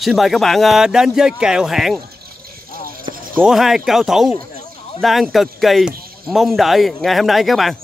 Xin mời các bạn à, đến với kèo hẹn của hai cao thủ đang cực kỳ mong đợi ngày hôm nay các bạn.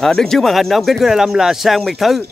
À, đứng trước màn hình ông kính của Đại Lâm là Sang Miệt Thứ.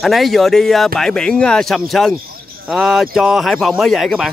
Anh ấy vừa đi à, bãi biển à, Sầm Sơn à, cho Hải Phòng mới vậy các bạn.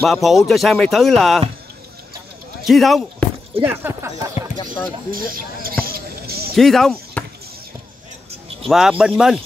Và phụ cho Sang Miệt Thứ là Chí Thông. Chí Thông và Bình Minh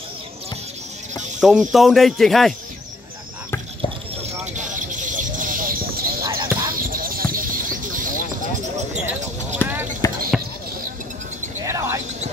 cùng Tôn đi truyền hai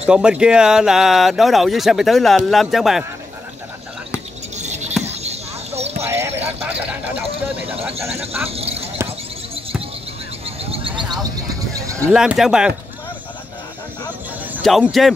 còn bên kia là đối đầu với xe Mỹ Tứ là Lam Trắng Bàn Lam Trắng Bàn Trọng chim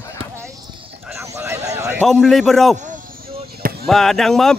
Phong Libero và Đăng Mớm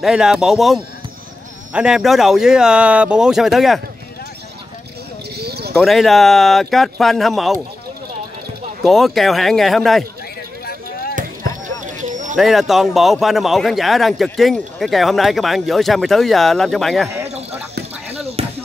đây là bộ 4 anh em đối đầu với uh, bộ 4 sao thứ nha. Còn đây là các fan hâm mộ của kèo hẹn ngày hôm nay. Đây là toàn bộ fan hâm mộ khán giả đang trực chiến cái kèo hôm nay. Các bạn giữa sao thứ và làm cho bạn nha.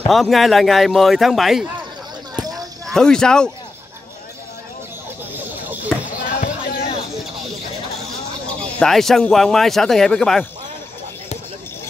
Hôm nay là ngày 10 tháng 7 thứ sáu. Tại sân Hoàng Mai xã Tân Hiệp các bạn.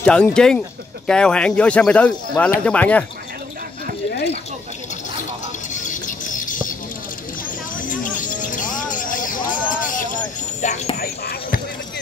Trận chiến kèo hẹn giữa xe Thứ và lên cho bạn nha.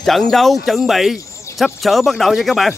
Trận đấu chuẩn bị sắp sửa bắt đầu nha các bạn.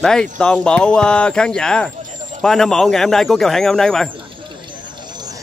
Đây, toàn bộ ờ, khán giả fan hâm mộ ngày hôm nay của kèo hẹn hôm nay các bạn.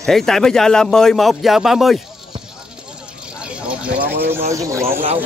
Hiện tại bây giờ là 11 giờ 30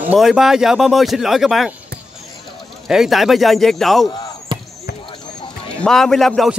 13 giờ 30 xin lỗi các bạn. Hiện tại bây giờ nhiệt độ 35 độ C.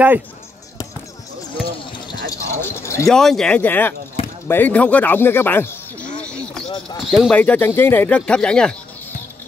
Gió nhẹ nhẹ Biển không có động nha các bạn. Chuẩn bị cho trận chiến này rất hấp dẫn nha.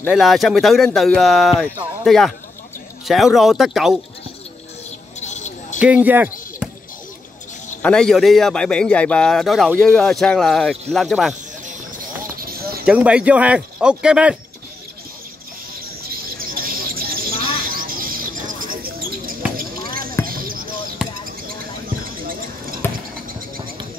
Đây là sân bị thứ đến từ ờ, uh, Tây Gia Sẻo rô tất cậu Kiên Giang anh ấy vừa đi à, bãi biển về và đối đầu với à, sang là làm cho bạn chuẩn bị vô hàng. Ok bên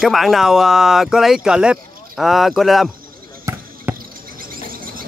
các bạn nào uh, có lấy clip uh, của Đại Lâm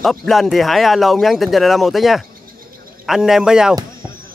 up lên thì hãy alo nhắn tin cho Đại Lâm một tí nha. Anh em với nhau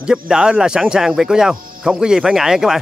giúp đỡ là sẵn sàng việc của nhau. Không có gì phải ngại các bạn.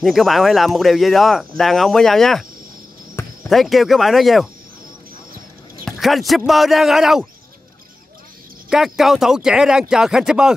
Nhưng các bạn phải làm một điều gì đó đàn ông với nhau nhé. Thế kêu các bạn nói nhiều. Khanh shipper đang ở đâu? Các cầu thủ trẻ đang chờ khanh shipper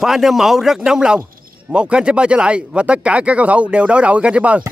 fan hâm mộ rất nóng lòng. Một khanh shipper trở lại và tất cả các cầu thủ đều đối đầu với khanh shipper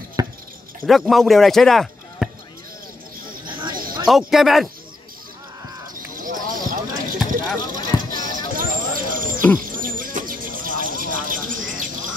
rất mong điều này xảy ra. Ok man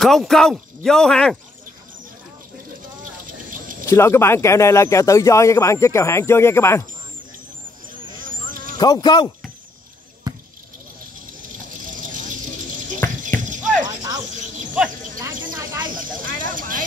không không vô hàng. Xin lỗi các bạn kèo này là kèo tự do nha các bạn chứ kèo hạn chưa nha các bạn. Không không.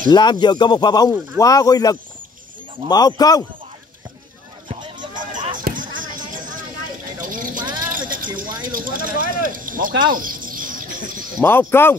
Lam vừa có một pha bóng quá uy lực. Một không. Một không. Một không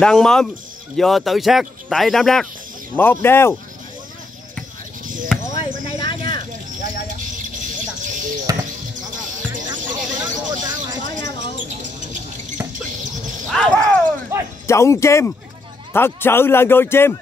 Đăng mâm vừa tự sát tại Nam Đắc một đều. Trọng chim. Thật sự là người chim.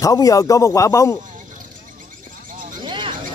Thống giờ có một quả bóng.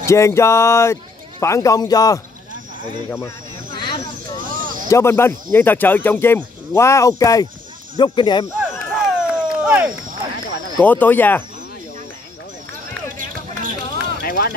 Chèn cho, Phản công cho. Cho Bình Bình, Nhưng thật sự trong chim, Quá ok. Rút kinh nghiệm. Của tuổi già.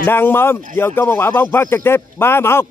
Đăng mớm, Giờ có một quả bóng phát trực tiếp. 3-1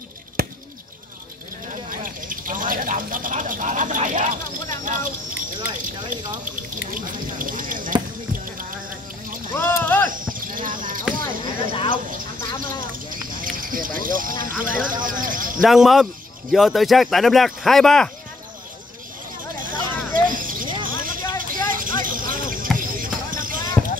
Đăng mơm Giờ tự sát tại Nam Lạc 2-3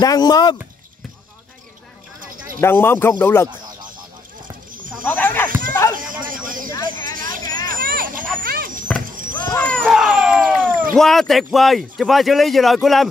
Đăng mơm Đăng mơm không đủ lực. Quá tuyệt vời. Cho pha xử lý vừa rồi của Lâm.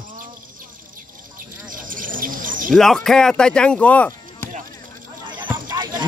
Lọt khe tay chân của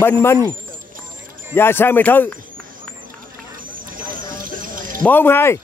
Bình Minh Và xe mì Thư. 4-2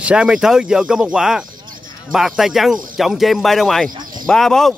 Sang mì Thư vừa có một quả. Bạc tay chân Trọng chim bay ra ngoài. 3-4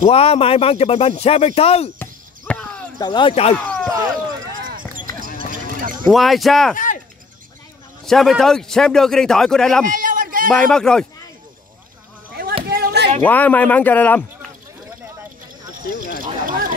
qua mày mang cho mình mình xe biệt Thư Trời ơi trời. Ngoài xa xe biệt Thư xem được cái điện thoại của Đại Lâm. Bay mất rồi. Quá may mắn cho Đại Lâm.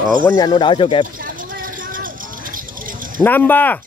Ồ, quánh nhanh nó đỡ cho kịp. Năm ba.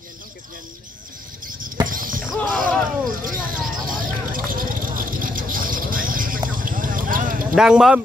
Đang bơm.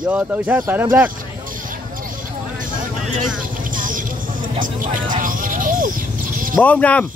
Vô tự sát tại Nam Lạc. Bốn năm.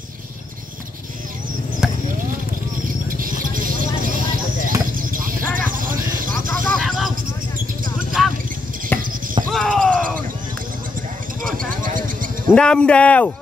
Năm đều.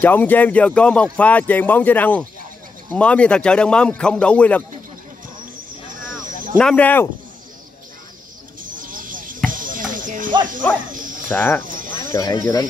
Trọng cho em vừa có một pha chuyền bóng cho đăng mâm nhưng thật sự đang mâm không đủ quy lực. Năm đều xả. Chờ hẹn chưa đến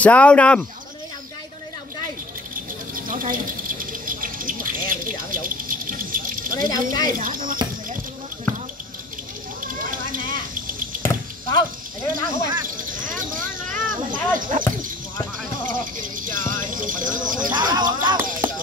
sáu năm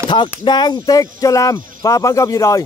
thật đáng tiếc cho Lam, pha phản công gì rồi?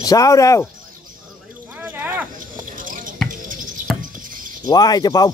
Sao đều? Quá hay cho phong.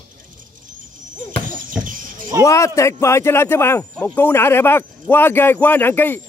Quá tuyệt vời cho Lam cho bạn một cú nã đẹp bác quá ghê, quá nặng ký.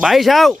Bảy sao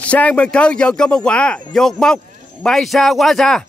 sang bên thứ giờ có một quả dột móc bay xa quá xa.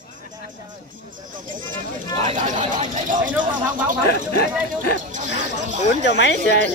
Uống cho mấy xe.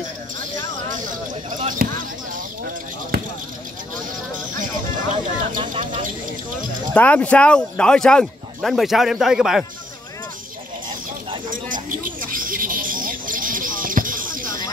Tám sao đội sân. Đánh 16 điểm tới các bạn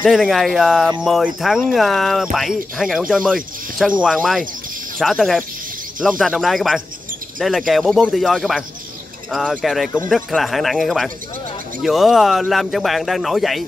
đây là ngày à, 10 tháng à, 7 2020 sân Hoàng Mai xã Tân Hiệp Long Thành Đồng Nai các bạn. Đây là kèo 44 tự do các bạn. À, kèo này cũng rất là hạng nặng nha các bạn. Giữa à, Lam Chẳng Bàn đang nổi dậy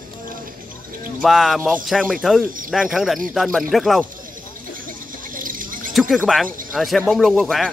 và một sang miệt thứ đang khẳng định tên mình rất lâu. Chúc cho các bạn à, xem bóng luôn vui khỏe.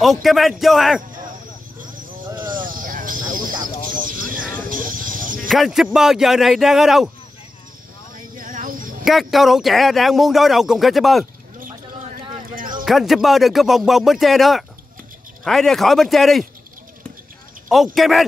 Ok men vô hàng! Khanh Super giờ này đang ở đâu? Các cầu thủ trẻ đang muốn đối đầu cùng Khanh Super Khanh Super đừng có vòng vòng Bến Tre nữa. Hãy ra khỏi Bến Tre đi. Ok, men.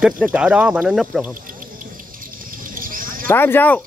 Kích nó cỡ đó mà nó núp rồi không? Tám sao?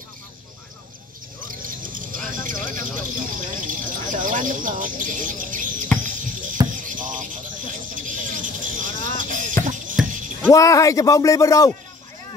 Qua hai cho phòng libero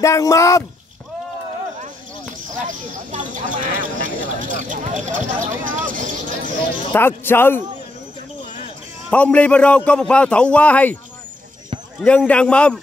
đang mâm thật sự, phong libero có một pha thủ quá hay, nhưng đang mâm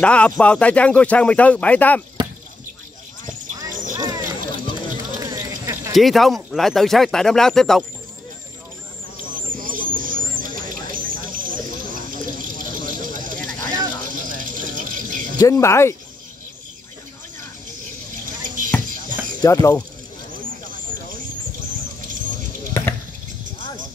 đã ập vào tay chân của sang mười thư, bảy tám. Chí Thông lại tự sát tại đám lá tiếp tục. Chín bảy chết luôn.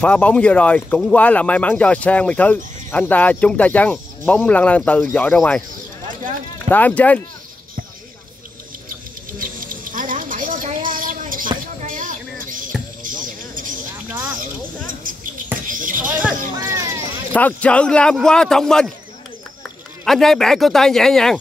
Pha bóng vừa rồi cũng quá là may mắn cho sang miệt thứ. Anh ta chúng ta chân bóng lăn lăn từ dội ra ngoài. Tám trên. Thật sự làm quá thông minh. Anh ấy bẻ cô tay nhẹ nhàng.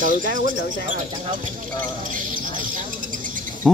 Trừ cái quýnh lượng sang rồi chẳng không?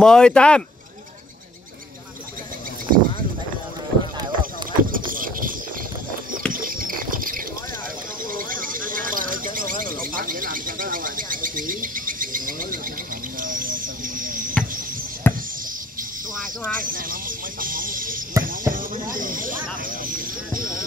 Mười tám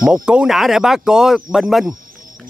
một cú nã để bắt của bình minh.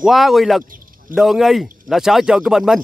Quá uy lực đường y là sở trường của bình minh.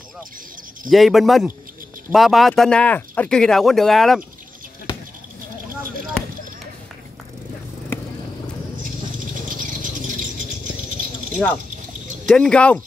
Vì bình minh ba ba tên a ít khi nào quên được a lắm. Đúng không? Chính không?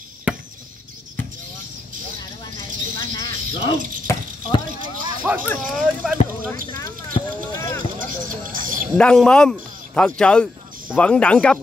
Đăng mớm thật sự, vẫn đẳng cấp.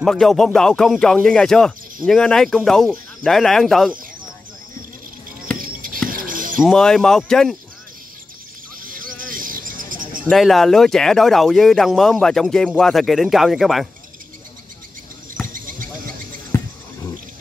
Mặc dù phong độ không tròn như ngày xưa, nhưng anh ấy cũng đủ để lại ấn tượng. 11 chín đây là lứa trẻ đối đầu với đăng mớm và trọng chim qua thời kỳ đỉnh cao nha các bạn.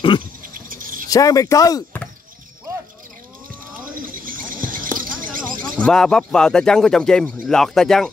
Sang biệt thư và vấp vào tay trắng của chồng chim lọt tay trắng.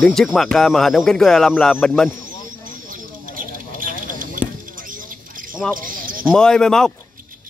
Đứng trước mặt à, màn hình ống kính của Lâm là Bình Minh. Không không 10 11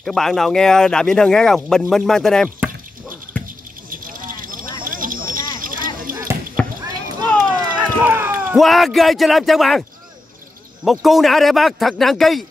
các bạn nào nghe Đàm Vĩnh Hưng hát không? Bình Minh mang tên em. Quá ghê cho làm chân bạn một cú nã để bắt, thật nặng ký.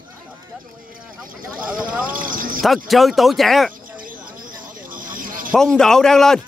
Thật sự tuổi trẻ phong độ đang lên.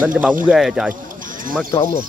Đánh cho bóng ghê à trời. Mất bóng luôn.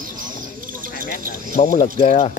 Bóng lực ghê à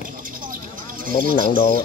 bóng nặng đồ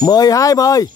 mười hai mười.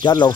Chết luôn.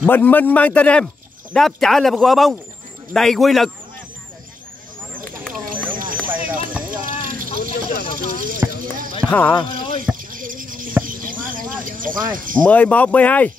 Bình minh mang tên em. Đáp trả là một quả bóng đầy quy lực. Hả? Mười một, mười hai.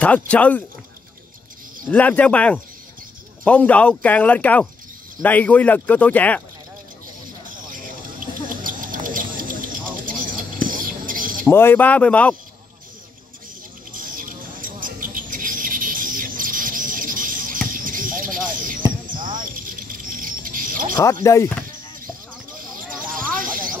Thật sự, làm cho bàn, phong độ càng lên cao, đầy quy lực của tuổi trẻ. Mười ba, mười một. Hết đi.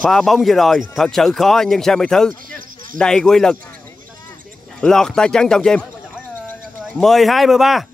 Pha bóng vừa rồi, thật sự khó, nhưng sai mấy thứ. Đầy quy lực. Lọt tay trắng trong chim. 12 13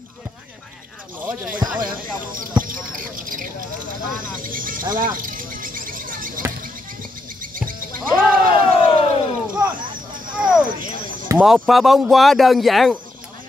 một pha bóng quá đơn giản.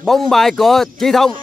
Bóng bài của Chi Thông.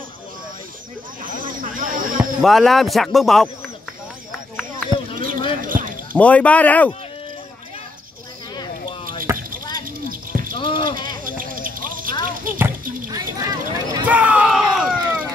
Và Lam sặc bước một. 13 đều.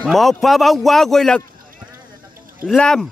Một pha bóng quá quy lực. Lam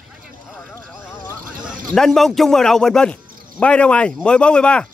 đánh bóng chung vào đầu bình minh bay ra ngoài. 14 13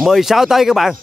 16 tới các bạn.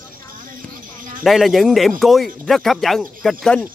Đây là những điểm cuối rất hấp dẫn, kịch tính.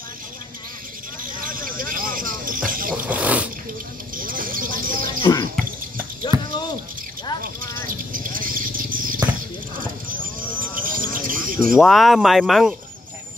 Quá may mắn.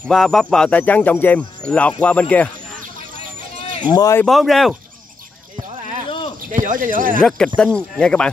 Và vấp vào tay trắng trong chim lọt qua bên kia. 14 rêu rất kịch tính nha các bạn.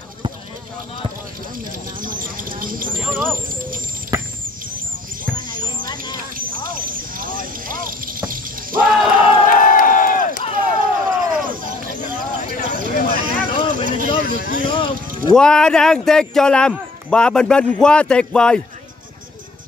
Quá đáng tiếc cho làm và bình minh quá tuyệt vời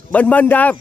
bình minh ra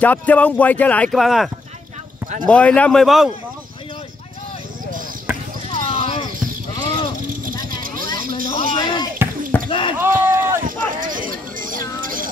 chập cho bóng, quay trở lại các bạn à. 15 14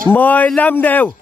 15 đều.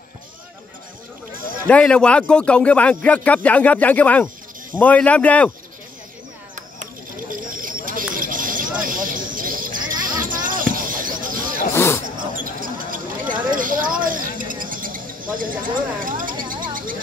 Đây là quả cuối cùng các bạn, rất hấp dẫn hấp dẫn các bạn. 15 đều.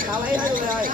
Tao lấy hết luôn rồi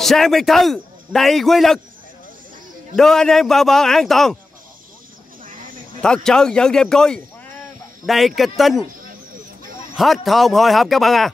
sang biệt thư đầy quy lực. Đưa anh em vào bờ an toàn. Thật sự những đêm coi đầy kịch tinh hết hồn hồi hộp các bạn à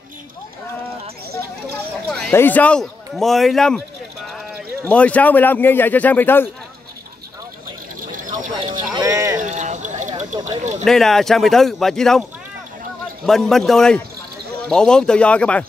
tỷ số 15 16 15 nghiêng về cho sang biệt thư đây là sang biệt thư và chí thông. Bình minh tôi đi. Bộ bốn tự do các bạn.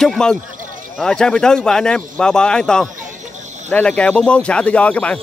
Chúc mừng à, sang biệt thư và anh em vào bờ an toàn. Đây là kèo 44 xã tự do các bạn.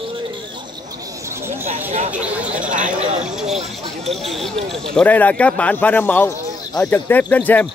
Còn đây là các bạn fan hâm mộ à, trực tiếp đến xem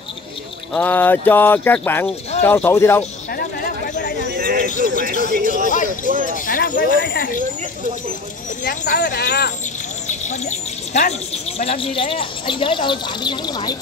à, cho các bạn cao thủ thi đấu. Nhắn tới rồi nè Khanh, mày làm gì để anh giới đâu xài tin nhắn cho mày?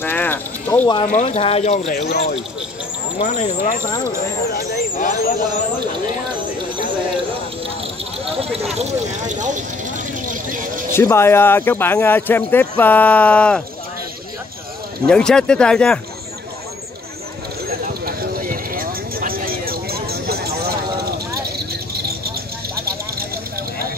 Nè tối qua mới tha con rượu rồi. Má này đừng có láo xáo rồi xin mời à, các bạn à, xem tiếp à, những set tiếp theo nha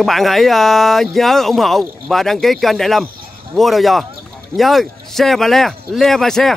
các bạn hãy uh, nhớ ủng hộ và đăng ký kênh Đại Lâm vua đầu giò. Nhớ xe và le le và xe.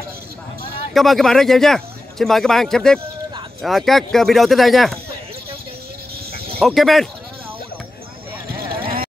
Cảm ơn các bạn rất nhiều nha. Xin mời các bạn xem tiếp uh, các ờ, video tiếp theo nha. Ok men